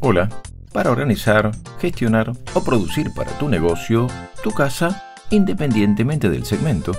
Hola, para organizar, gestionar o producir para tu negocio, tu casa, independientemente del segmento,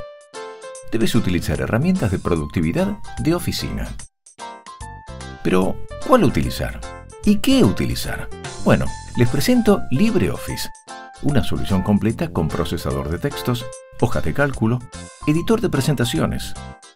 debes utilizar herramientas de productividad de oficina. Pero, ¿cuál utilizar? ¿Y qué utilizar? Bueno, les presento LibreOffice, una solución completa con procesador de textos, hojas de cálculo, editor de presentaciones,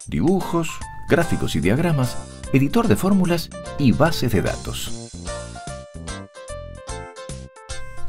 dibujos, gráficos y diagramas, editor de fórmulas y bases de datos.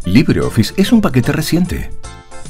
LibreOffice es un paquete reciente.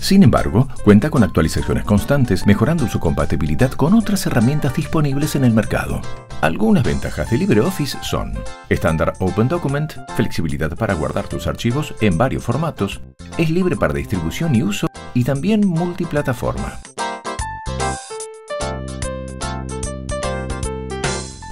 Sin embargo, cuenta con actualizaciones constantes, mejorando su compatibilidad con otras herramientas disponibles en el mercado. Algunas ventajas de LibreOffice son estándar Open Document, flexibilidad para guardar tus archivos en varios formatos, es libre para distribución y uso y también multiplataforma.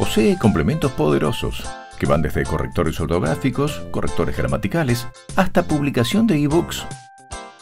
Posee complementos poderosos que van desde correctores ortográficos, correctores gramaticales, hasta publicación de ebooks.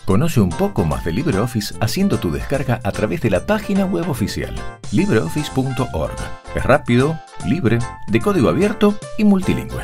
Conoce un poco más de LibreOffice haciendo tu descarga a través de la página web oficial libreoffice.org. Es rápido, libre, de código abierto y multilingüe.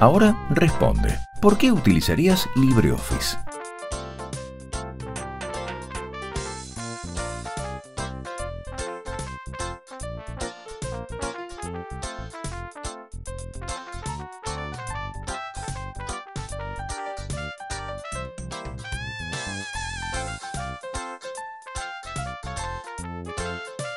Ahora responde, ¿por qué utilizarías LibreOffice?